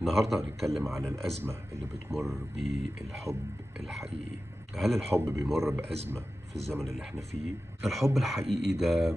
النهاردة هنتكلم عن الأزمة اللي بتمر بالحب الحقيقي. هل الحب بيمر بأزمة في الزمن اللي إحنا فيه؟ الحب الحقيقي ده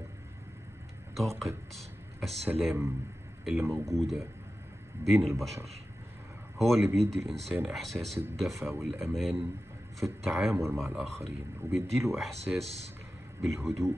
طاقة السلام اللي موجودة بين البشر. هو اللي بيدي الإنسان إحساس الدفى والأمان في التعامل مع الآخرين وبيديله إحساس بالهدوء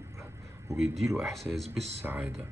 وبيديله إحساس بالسعادة.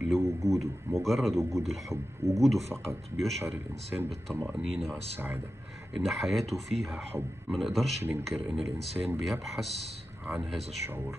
لوجوده مجرد وجود الحب وجوده فقط بيشعر الإنسان بالطمأنينة والسعادة إن حياته فيها حب. ما نقدرش ننكر إن الإنسان بيبحث عن هذا الشعور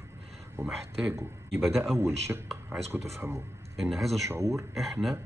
ومحتاجه. يبقى ده أول شق عايزكم تفهموه إن هذا الشعور إحنا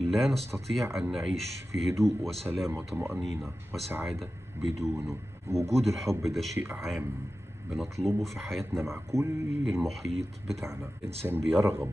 لا نستطيع أن نعيش في هدوء وسلام وطمأنينة وسعادة بدونه. وجود الحب ده شيء عام بنطلبه في حياتنا مع كل المحيط بتاعنا. إنسان بيرغب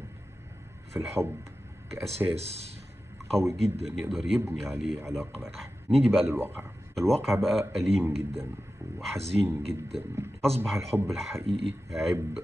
في الحب كأساس قوي جدا يقدر يبني عليه علاقة ناجحة. نيجي بقى للواقع. الواقع بقى أليم جدا وحزين جدا. أصبح الحب الحقيقي عبء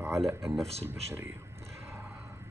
على النفس البشرية.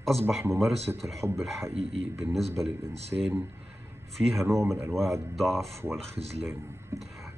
أصبح ممارسة الحب الحقيقي بالنسبة للإنسان فيها نوع من أنواع الضعف والخذلان.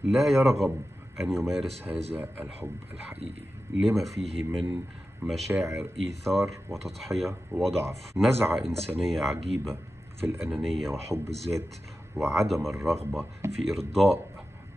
لا يرغب أن يمارس هذا الحب الحقيقي. لما فيه من مشاعر إيثار وتضحية وضعف. نزعة إنسانية عجيبة في الأنانية وحب الذات وعدم الرغبة في إرضاء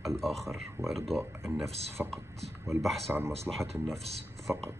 الآخر وإرضاء النفس فقط والبحث عن مصلحة النفس فقط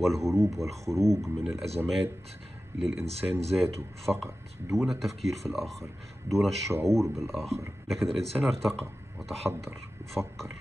والهروب والخروج من الأزمات للإنسان ذاته فقط دون التفكير في الآخر دون الشعور بالآخر. لكن الإنسان ارتقى وتحضر وفكر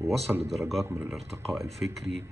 ووصل لدرجات من الارتقاء الفكري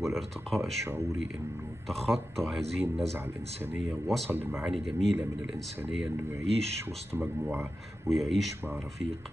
والارتقاء الشعوري إنه تخطى هذه النزعة الإنسانية ووصل لمعاني جميلة من الإنسانية إنه يعيش وسط مجموعة ويعيش مع رفيق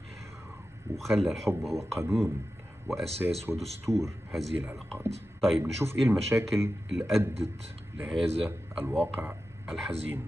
وخلى الحب هو قانون وأساس ودستور هذه العلاقات. طيب نشوف إيه المشاكل اللي أدت لهذا الواقع الحزين.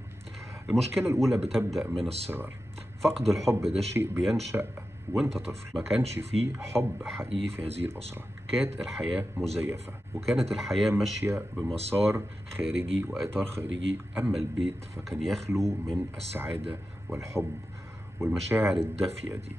المشكلة الأولى بتبدأ من الصغر. فقد الحب ده شيء بينشأ وانت طفل. ما كانش فيه حب حقيقي في هذه الأسرة. كانت الحياة مزيفة. وكانت الحياة ماشية بمسار خارجي وإطار خارجي. أما البيت فكان يخلو من السعادة والحب والمشاعر الدافية دي.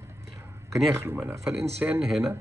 كان يخلو منها. فالإنسان هنا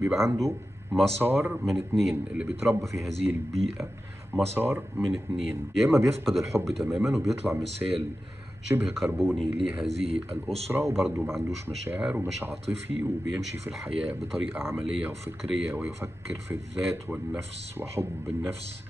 بيبقى عنده مسار من اتنين. اللي بيتربى في هذه البيئة مسار من اتنين. يا إما بيفقد الحب تماما وبيطلع مثال شبه كربوني لهذه الأسرة وبرضه ما عندوش مشاعر ومش عاطفي وبيمشي في الحياة بطريقة عملية وفكرية ويفكر في الذات والنفس وحب النفس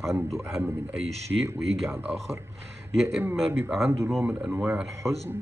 عنده أهم من أي شيء ويجي على الآخر. يا إما بيبقى عنده نوع من أنواع الحزن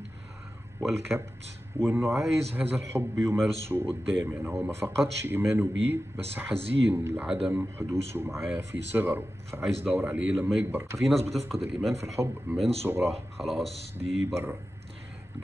والكبت وإنه عايز هذا الحب يمارسه قدام يعني هو ما فقدش إيمانه بيه بس حزين لعدم حدوثه معاه في صغره فعايز يدور عليه لما يكبر. ففي ناس بتفقد الإيمان في الحب من صغرها خلاص دي بره.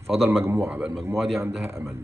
فضل مجموعة بقى المجموعة دي عندها أمل.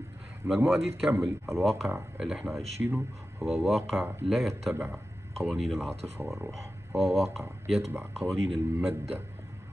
المجموعة دي تكمل. الواقع اللي إحنا عايشينه هو واقع لا يتبع قوانين العاطفة والروح هو واقع يتبع قوانين المادة.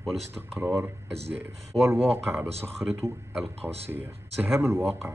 والاستقرار الزائف. هو الواقع بصخرته القاسية. سهام الواقع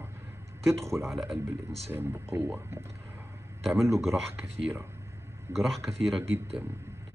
تدخل على قلب الإنسان بقوة. تعمل له جراح كثيرة. جراح كثيرة جدا.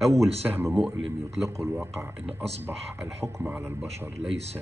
أول سهم مؤلم يطلقه الواقع إن أصبح الحكم على البشر ليس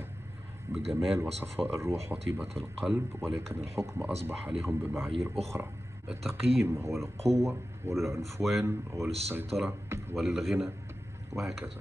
بجمال وصفاء الروح وطيبة القلب ولكن الحكم أصبح عليهم بمعايير أخرى. التقييم هو للقوة وللعنفوان وللسيطرة وللغنى وهكذا.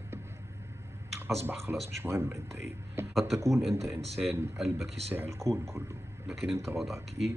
أصبح خلاص مش مهم أنت إيه. قد تكون أنت إنسان قلبك يساع الكون كله لكن أنت وضعك إيه؟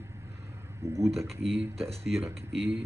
وجودك إيه؟ تأثيرك إيه؟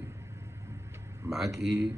معاك إيه؟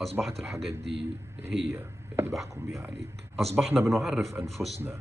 أصبحت الحاجات دي هي اللي بحكم بيها عليك. أصبحنا بنعرف أنفسنا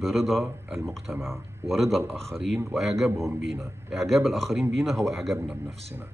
برضا المجتمع ورضا الآخرين وإعجابهم بينا. إعجاب الآخرين بينا هو إعجابنا بنفسنا.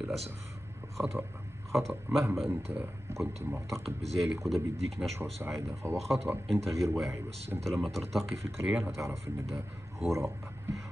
للأسف خطأ. خطأ. مهما أنت كنت معتقد بذلك وده بيديك نشوة وسعادة فهو خطأ. أنت غير واعي بس. أنت لما ترتقي فكريا هتعرف إن ده هراء.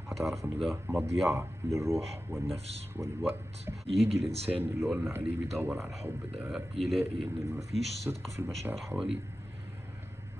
هتعرف إن ده مضيعة للروح والنفس وللوقت. يجي الإنسان اللي قلنا عليه بيدور على الحب ده يلاقي إن مفيش صدق في المشاعر حواليه.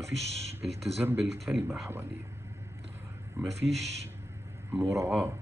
مفيش التزام بالكلمة حواليه. مفيش مراعاة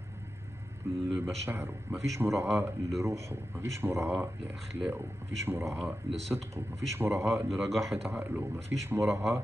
لمشاعره. مفيش مراعاة لروحه مفيش مراعاة لأخلاقه مفيش مراعاة لصدقه مفيش مراعاة لرجاحة عقله مفيش مراعاة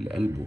لقلبه.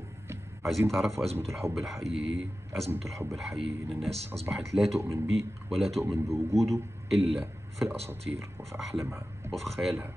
عايزين تعرفوا أزمة الحب الحقيقي؟ إيه؟ أزمة الحب الحقيقي إن الناس أصبحت لا تؤمن بيه ولا تؤمن بوجوده إلا في الأساطير وفي أحلامها وفي خيالها.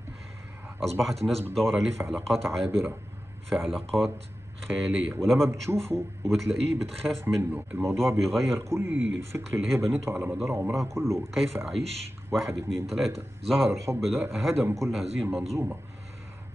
أصبحت الناس بتدور عليه في علاقات عابرة في علاقات خيالية. ولما بتشوفه وبتلاقيه بتخاف منه الموضوع بيغير كل الفكر اللي هي بنته على مدار عمرها كله. كيف أعيش؟ واحد اتنين تلاتة. ظهر الحب ده هدم كل هذه المنظومة.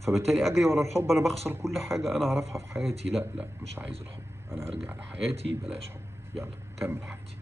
فبالتالي أجري ورا الحب أنا بخسر كل حاجة أنا اعرفها في حياتي. لا لا مش عايز الحب. أنا أرجع لحياتي بلاش حب. يلا كمل حياتي.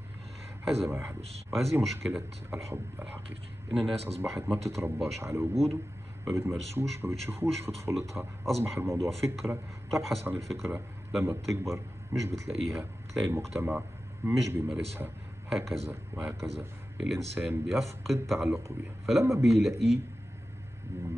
هذا ما يحدث. وهذه مشكلة الحب الحقيقي. إن الناس أصبحت ما بتترباش على وجوده. ما بتمارسوش ما بتشوفوش في طفولتها. أصبح الموضوع فكرة تبحث عن الفكرة. لما بتكبر مش بتلاقيها. تلاقي المجتمع مش بيمارسها. هكذا وهكذا. الإنسان بيفقد تعلقه بيها. فلما بيلاقيه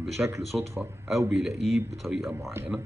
بشكل صدفة أو بيلاقيه بطريقة معينة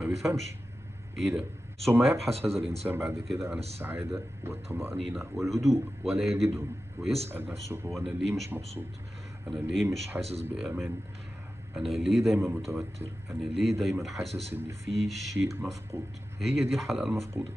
ما بيفهمش. إيه ده؟ ثم يبحث هذا الإنسان بعد كده عن السعادة والطمأنينة والهدوء ولا يجدهم ويسأل نفسه هو أنا ليه مش مبسوط؟ أنا ليه مش حاسس بأمان؟ أنا ليه دايما متوتر؟ أنا ليه دايما حاسس إن في شيء مفقود؟ هي دي الحلقة المفقودة.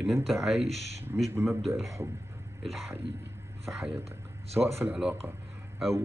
إن أنت عايش مش بمبدأ الحب الحقيقي في حياتك سواء في العلاقة أو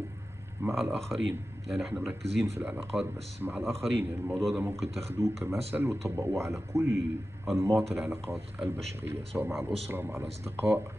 مع الآخرين. يعني إحنا مركزين في العلاقات بس مع الآخرين. يعني الموضوع ده ممكن تاخدوه كمثل وتطبقوه على كل أنماط العلاقات البشرية سواء مع الأسرة مع الأصدقاء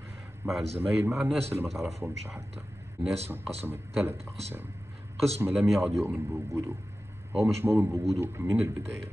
مع الزمايل مع الناس اللي ما تعرفهمش حتى. الناس انقسمت ثلاث أقسام. قسم لم يعد يؤمن بوجوده هو مش مؤمن بوجوده من البداية.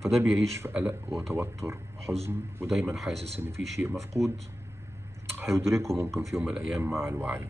فده بيعيش في قلق وتوتر وحزن ودايما حاسس إن في شيء مفقود هيدركه ممكن في يوم من الأيام مع الوعي.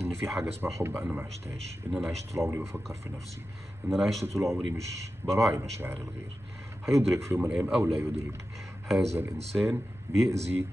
إن في حاجة اسمها حب أنا ما عشتهاش إن أنا عشت طول عمري بفكر في نفسي إن أنا عشت طول عمري مش براعي مشاعر الغير. هيدرك في يوم من الأيام أو لا يدرك. هذا الإنسان بيأذي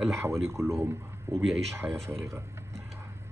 اللي حواليه كلهم وبيعيش حياة فارغة.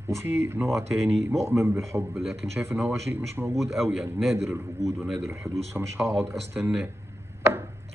وفي نوع تاني مؤمن بالحب لكن شايف إن هو شيء مش موجود قوي يعني نادر الوجود ونادر الحدوث فمش هقعد أستناه.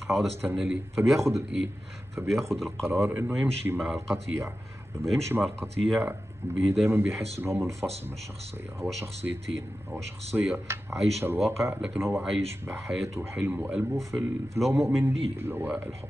هقعد استنى ليه؟ فبياخد الإيه؟ فبياخد القرار إنه يمشي مع القطيع. لما يمشي مع القطيع بي دايما بيحس إن هو منفصل من الشخصية. هو شخصيتين هو شخصية عايشة الواقع لكن هو عايش بحياته وحلمه وقلبه في اللي هو مؤمن ليه اللي هو الحب.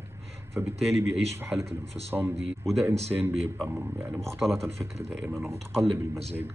فبالتالي بيعيش في حالة الانفصام دي وده إنسان بيبقى يعني مختلط الفكر دائما ومتقلب المزاج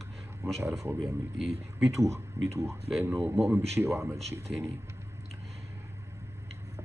ومش عارف هو بيعمل إيه. بيتوه بيتوه لأنه مؤمن بشيء وعمل شيء تاني.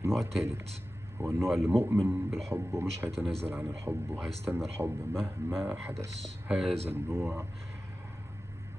النوع الثالث هو النوع اللي مؤمن بالحب ومش هيتنازل عن الحب وهيستنى الحب مهما حدث. هذا النوع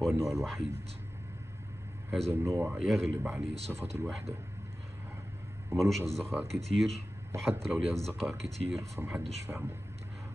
هو النوع الوحيد. هذا النوع يغلب عليه صفة الوحدة. وملوش أصدقاء كتير. وحتى لو ليه أصدقاء كتير فمحدش فاهمه.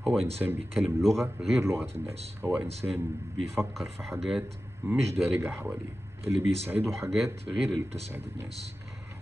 هو إنسان بيتكلم لغة غير لغة الناس. هو إنسان بيفكر في حاجات مش دارجة حواليه. اللي بيسعده حاجات غير اللي بتسعد الناس.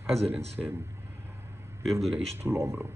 هذا الإنسان بيفضل يعيش طول عمره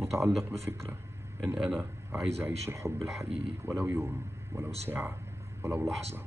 متعلق بفكرة إن أنا عايز أعيش الحب الحقيقي ولو يوم ولو ساعة ولو لحظة.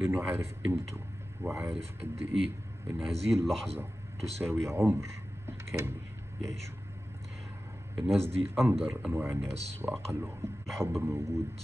لأنه عارف قيمته وعارف قد إيه إن هذه اللحظة تساوي عمر كامل يعيشه. الناس دي أندر أنواع الناس وأقلهم. الحب موجود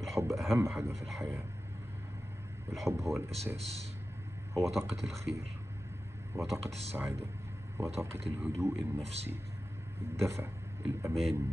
الحب أهم حاجة في الحياة. الحب هو الأساس هو طاقة الخير هو طاقة السعادة هو طاقة الهدوء النفسي الدفى الأمان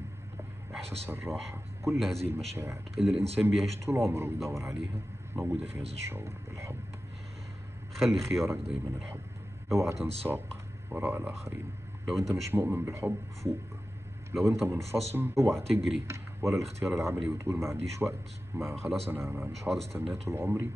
إحساس الراحة كل هذه المشاعر اللي الإنسان بيعيش طول عمره بيدور عليها موجودة في هذا الشعور الحب. خلي خيارك دايما الحب. أوعى تنساق وراء الآخرين. لو أنت مش مؤمن بالحب فوق. لو أنت منفصم اوعى تجري ورا الاختيار العملي وتقول ما عنديش وقت. ما خلاص أنا مش هقعد استناه طول عمري.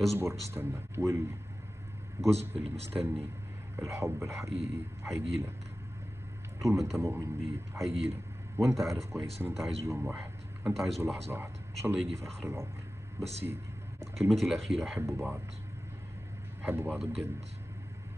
اصبر استنى. والجزء اللي مستني الحب الحقيقي هيجيلك طول ما انت مؤمن بيه هيجيلك وانت عارف كويس ان انت عايزه يوم واحد. انت عايزه لحظة واحدة. ان شاء الله يجي في آخر العمر. بس يجي. كلمتي الأخيرة حبوا بعض. حبوا بعض بجد.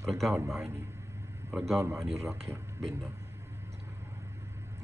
رجعوا المعاني. رجعوا المعاني الراقية بينا.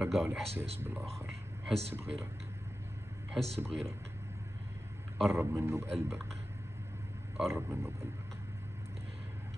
رجعوا الإحساس بالآخر. حس بغيرك. حس بغيرك. قرب منه بقلبك. قرب منه بقلبك.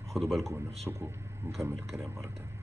خدوا بالكم من نفسكم ونكمل الكلام مرة تانية.